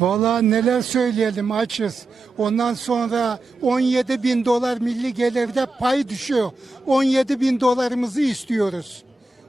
Vallahi neler söyleyelim açız. Ondan sonra 17 bin dolar milli gelirde pay düşüyor. 17 bin dolarımızı istiyoruz.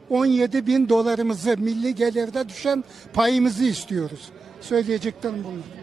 17 bin dolarımızı milli gelirde düşen payımızı istiyoruz. Söyleyeceklerim bunlar.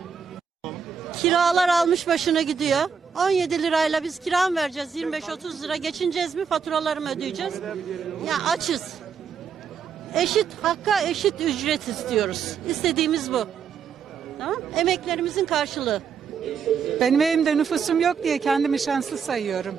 Kiralar almış başına gidiyor. 17 lirayla biz kira mı vereceğiz? 25-30 lira geçineceğiz mi? Faturaları mı ödeyeceğiz? Ya açız. Eşit hakka eşit ücret istiyoruz. İstediğimiz bu. Tamam? Emeklerimizin karşılığı. Benim evimde nüfusum yok diye kendimi şanslı sayıyorum.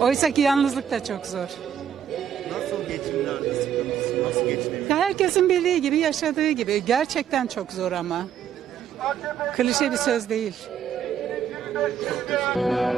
Oysa ki yalnızlık da çok zor. Nasıl geçimlerde sıkıntısı? Nasıl geçinebiliyor? Ya herkesin bildiği gibi yaşadığı gibi gerçekten çok zor ama. Klişe bir söz değil.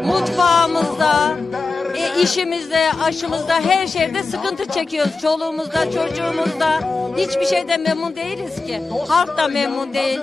Mutfağımızda, e, işimizde, aşımızda, her şeyde sıkıntı çekiyoruz. Çoluğumuzda, çocuğumuzda. Hiçbir şeyden memnun değiliz ki. Halk da memnun değil.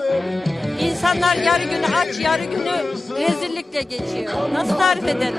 İnsanlar yarı günü aç, yarı günü rezillikle geçiyor. Nasıl tarif edelim?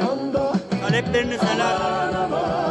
Talepleriniz neler?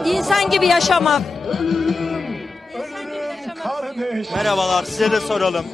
İnsan gibi yaşamak. Merhabalar size de soralım.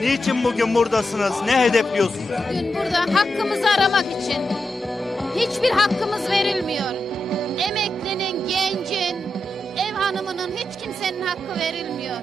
Niçin bugün buradasınız? Ne hedefliyorsunuz? Bugün burada hakkımızı aramak için hiçbir hakkımız verilmiyor. Emeklinin, gencin, ev hanımının hiç kimsenin hakkı verilmiyor.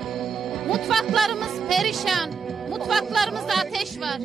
Mutfaklarımız perişan. Mutfaklarımızda ateş var.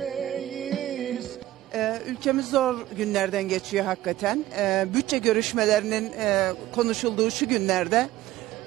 Ee, ülkemiz zor günlerden geçiyor hakikaten. Ee, bütçe görüşmelerinin e, konuşulduğu şu günlerde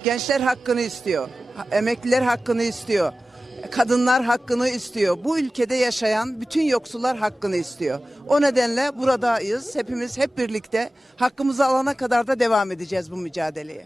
gençler hakkını istiyor. Emekliler hakkını istiyor. Kadınlar hakkını istiyor. Bu ülkede yaşayan bütün yoksullar hakkını istiyor. O nedenle buradayız. Hepimiz hep birlikte hakkımızı alana kadar da devam edeceğiz bu mücadeleye.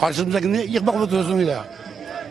Karşımızdakini yıkmak motivasyonuyla.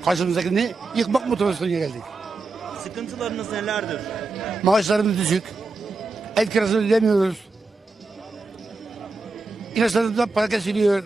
Karşımızdakini yıkmak motivasyonuyla geldik. Sıkıntılarınız nelerdir? Maaşlarımız düşük. El kirasını ödemiyoruz. İlaçlarımızdan para kesiliyor.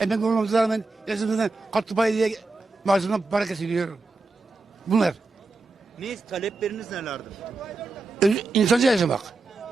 Emekli olmamıza rağmen ilaçlarımızdan katkı payı diye maaşımızdan para kesiliyor. Bunlar. Ne talepleriniz nelerdir? Öz- insanca yaşamak.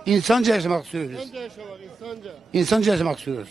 İnsanca yaşamak istiyoruz. İnsanca yaşamak, insanca. İnsanca yaşamak istiyoruz.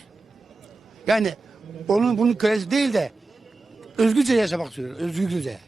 Yani onun bunun kölesi değil de özgürce yaşamak istiyoruz. Özgürce.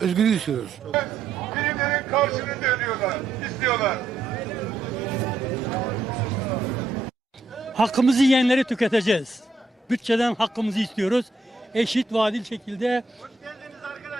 Özgürlük istiyoruz. Primlerin karşılığını ödüyorlar, istiyorlar. Hakkımızı yiyenleri tüketeceğiz. Bütçeden hakkımızı istiyoruz. Eşit ve adil şekilde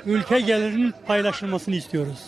ülke gelirinin paylaşılmasını istiyoruz.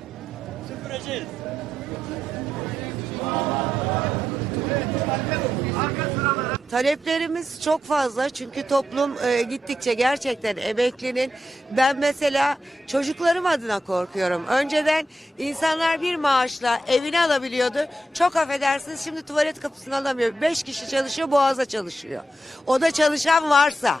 Taleplerimiz çok fazla çünkü toplum e, gittikçe gerçekten emeklinin ben mesela çocuklarım adına korkuyorum. Önceden insanlar bir maaşla evini alabiliyordu. Çok affedersiniz şimdi tuvalet kapısını alamıyor. Beş kişi çalışıyor boğaza çalışıyor. O da çalışan varsa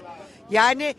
yani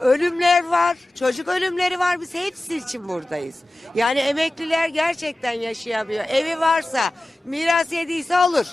ölümler var, çocuk ölümleri var. Biz hepsi için buradayız. Yani emekliler gerçekten yaşayamıyor. Evi varsa, miras yediyse olur.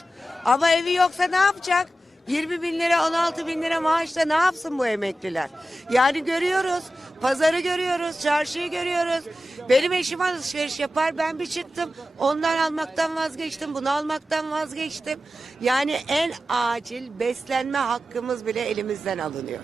Ama evi yoksa ne yapacak? 20 bin lira, 16 bin lira maaşla ne yapsın bu emekliler? Yani görüyoruz, pazarı görüyoruz, çarşıyı görüyoruz. Benim eşim alışveriş yapar, ben bir çıktım. Ondan almaktan vazgeçtim, bunu almaktan vazgeçtim. Yani en acil beslenme hakkımız bile elimizden alınıyor.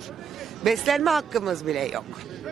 Beslenme hakkımız bile yok.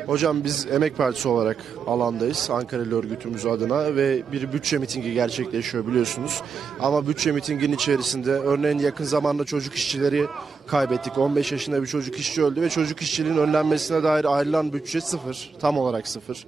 Hocam biz Emek Partisi olarak alandayız. Ankara'lı örgütümüz adına ve bir bütçe mitingi gerçekleşiyor biliyorsunuz. Ama bütçe mitingin içerisinde örneğin yakın zamanda çocuk işçileri kaybettik. 15 yaşında bir çocuk işçi öldü ve çocuk işçiliğinin önlenmesine dair ayrılan bütçe sıfır. Tam olarak sıfır.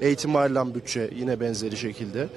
Eğitim ayrılan bütçe yine benzeri şekilde.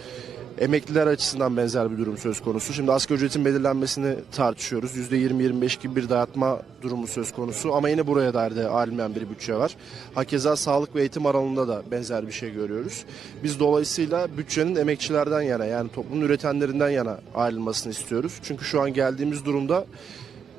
Emekliler açısından benzer bir durum söz konusu. Şimdi asgari ücretin belirlenmesini tartışıyoruz. %20-25 gibi bir dayatma durumu söz konusu. Ama yine buraya dair de ayrılmayan bir bütçe var. Hakeza sağlık ve eğitim aralığında da benzer bir şey görüyoruz. Biz dolayısıyla bütçenin emekçilerden yana yani toplumun üretenlerinden yana ayrılmasını istiyoruz. Çünkü şu an geldiğimiz durumda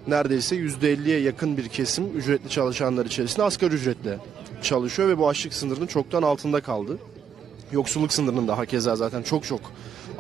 neredeyse %50'ye yakın bir kesim ücretli çalışanlar içerisinde asgari ücretle çalışıyor ve bu açlık sınırının çoktan altında kaldı. Yoksulluk sınırının da hakeza zaten çok çok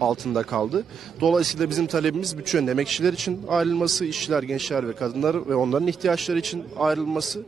altında kaldı. Dolayısıyla bizim talebimiz bütçenin emekçiler için ayrılması, işçiler, gençler ve kadınlar ve onların ihtiyaçları için ayrılması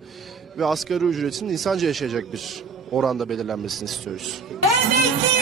ve asgari ücretin insanca yaşayacak bir oranda belirlenmesini istiyoruz.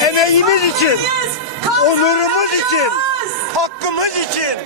Emeğimiz için, onurumuz için, hakkımız için,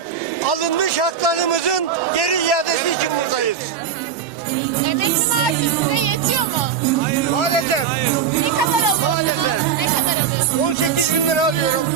alınmış haklarımızın geri iadesi için buradayız. Emekli maaşı size yetiyor mu? Maalesef 18 bin lira alıyorum.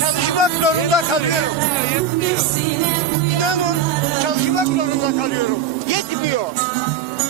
Çalışmak zorunda kalıyorum. İnanın çalışmak zorunda kalıyorum. Yetmiyor.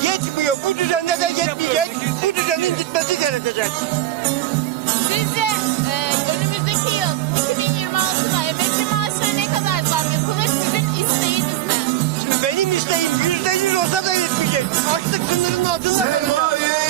Yetmiyor. Bu düzende de yetmeyecek. Bu düzenin gitmesi gerekecek. Sizce e, önümüzdeki yıl 2026'da emekli maaşına ne kadar zam yapılır? Sizin isteğiniz ne? Şimdi benim isteğim yüzde yüz olsa da yetmeyecek. Açlık sınırının altında kalacak.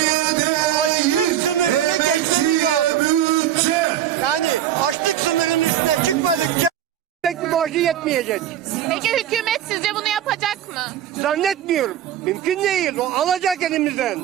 Maaşı yetmeyecek. Peki hükümet sizce bunu yapacak mı? Zannetmiyorum. Mümkün değil. O alacak elimizden.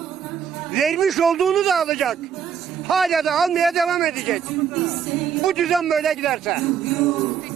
Vermiş olduğunu da alacak. Hala da almaya devam edecek. Bu düzen böyle giderse.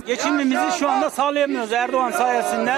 Geçimimizi şu anda sağlayamıyoruz Erdoğan sayesinde.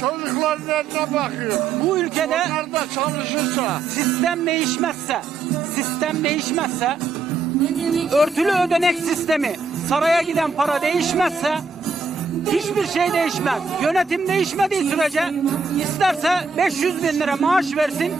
Çocuklarına bakıyor. Bu ülkede Onlar da çalışırsa. sistem değişmezse, sistem değişmezse, örtülü ödenek sistemi, saraya giden para değişmezse hiçbir şey değişmez. Yönetim değişmediği sürece isterse 500 bin lira maaş versin,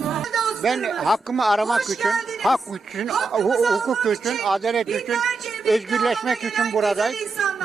Ben hakkımı aramak için, hak için, hu- hukuk için, adalet için, özgürleşmek için buradayım.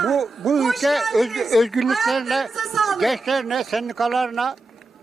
Bu bu ülke özgü- özgürlüklerle, gençlerle, sendikalarla,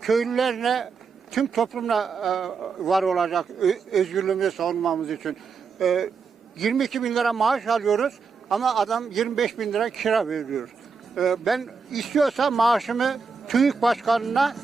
köylülerle, tüm toplumla e, var olacak özgürlüğümüzü savunmamız için. E, 22 bin lira maaş alıyoruz ama adam 25 bin lira kira veriyor. E, ben istiyorsa maaşımı TÜİK Başkanı'na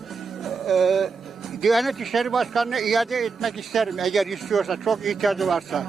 e, Diyanet İşleri Başkanı'na iade etmek isterim eğer istiyorsa, çok ihtiyacı varsa.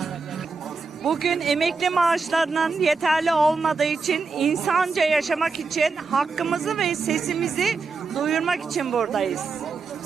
Bugün emekli maaşlarının yeterli olmadığı için insanca yaşamak için hakkımızı ve sesimizi duyurmak için buradayız.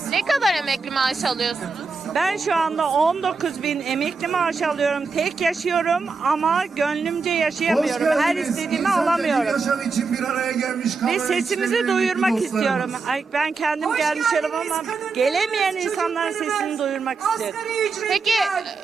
Ne kadar emekli maaşı alıyorsunuz? Ben şu anda 19 bin emekli maaş alıyorum. Tek yaşıyorum ama gönlümce yaşayamıyorum. Her istediğimi alamıyorum. için bir araya gelmiş Ve sesimizi duyurmak istiyorum. Ay, ben kendim gelmişim ama gelemeyen insanların sesini duyurmak istiyorum. Peki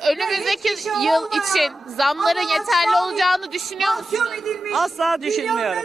önümüzdeki yıl için zamların yeterli olacağını düşünüyor musunuz? Asla düşünmüyorum.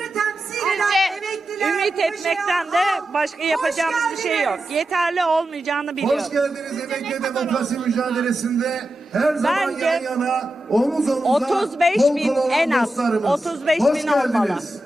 Sizce Ümit etmekten de başka yapacağımız bir şey yok. Yeterli olmayacağını biliyorum. Hoş geldiniz emekli demokrasi mücadelesinde her zaman Bence yan yana omuz omuza 35 kol bin kola olan en az. dostlarımız. 35 Hoş bin olmalı. geldiniz.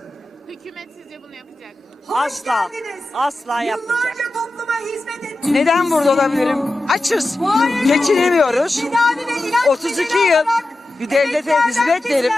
hükümet sizce bunu yapacak mı? Asla, asla yapmayacak. Neden burada olabilirim? Açız. Geçinemiyoruz. 32 yıl bir devlete hizmet verip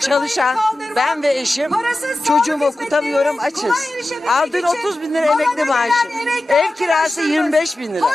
çalışan ben ve eşim çocuğumu okutamıyorum açız. Aldığın 30 bin lira emekli maaşı. Ev kirası 25 bin lira.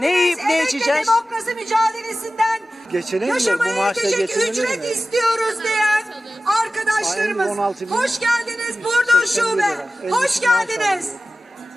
Ne yiyip ne içeceğiz? Demokrasi mücadelesinden Geçinemiyor, bu maaşla geçinilir ücret mi? istiyoruz diyen arkadaşlarımız. Ayın 16 bin Hoş geldiniz Burdur 80 Şube. lira. Hoş maaş geldiniz.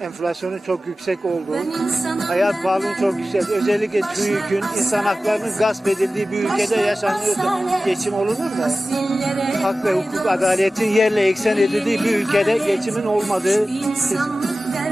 Enflasyonun çok yüksek olduğu, hayat pahalılığının çok yüksek, özellikle TÜİK'ün insan haklarının gasp edildiği bir ülkede yaşanıyorsa geçim olunur mu? Hak ve hukuk, adaletin yerle eksen edildiği bir ülkede geçimin olmadığı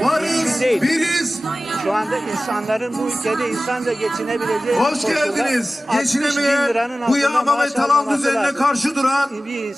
Varız, biriz. Şu anda insanların bu ülkede insanca geçinebileceği Hoş geldiniz. 60 bin liranın Geçinemeyen, bu yağma ve talan düzenine karşı duran,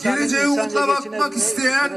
geleceğe umutla bakmak isteyen,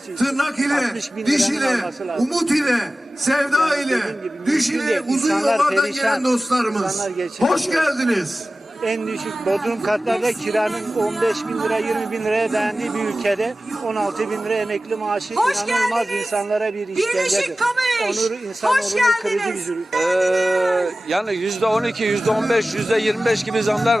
tırnak 60 ile, diş ile, umut ile, sevda ile, düş ile uzun yollardan gelen dostlarımız. Hoş geldiniz. En düşük bodrum katlarda kiranın 15 bin lira 20 bin liraya dayandığı bir ülkede 16 bin lira emekli maaşı Hoş inanılmaz geldiniz. insanlara bir işkencedir. Kamu İş. Onuru, insan Hoş onurunu geldiniz. kırıcı bir durum. Ee, yani yüzde 12, yüzde 15, yüzde 25 gibi zamlar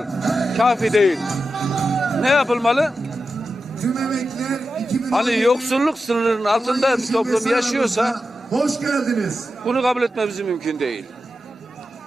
kafi değil. Ne yapılmalı? Tüm emekliler 2017 Hani yoksulluk sınırının altında bir toplum yaşıyorsa Hoş geldiniz. bunu kabul etmemiz mümkün değil.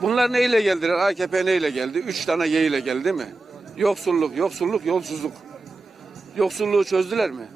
Bunlar neyle geldiler? AKP neyle geldi? Üç tane Y ile geldi değil mi? Yoksulluk, yoksulluk, yolsuzluk. Yoksulluğu çözdüler mi?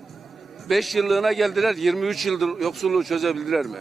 Beş yıllığına geldiler, 23 yıldır yoksulluğu çözebildiler mi?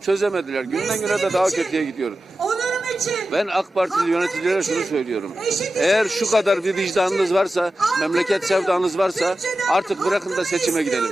Çözemediler. Günden güne de daha kötüye gidiyor. Onurum için. Ben AK Partili yöneticilere şunu söylüyorum. Eğer şu kadar bir vicdanınız varsa, memleket sevdanız varsa artık bırakın da seçime gidelim.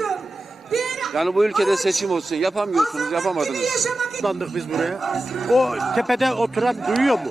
Yani bu ülkede seçim olsun. Yapamıyorsunuz, yapamadınız. Toplandık biz buraya. O tepede oturan duyuyor mu?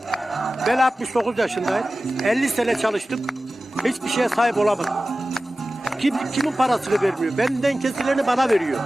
Ben 69 yaşındayım. 50 sene çalıştım. Hiçbir şeye sahip olamadım. Kim, kimin parasını vermiyor? Benden kesileni bana veriyor.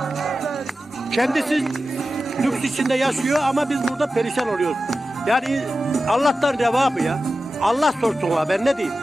Kendisi lüks içinde yaşıyor ama biz burada perişan oluyoruz. Yani Allah'tan devamı ya. Allah sorsun ona ben ne diyeyim.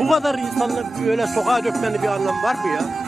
Bu kadar insanları böyle sokağa dökmenin bir anlamı var mı ya?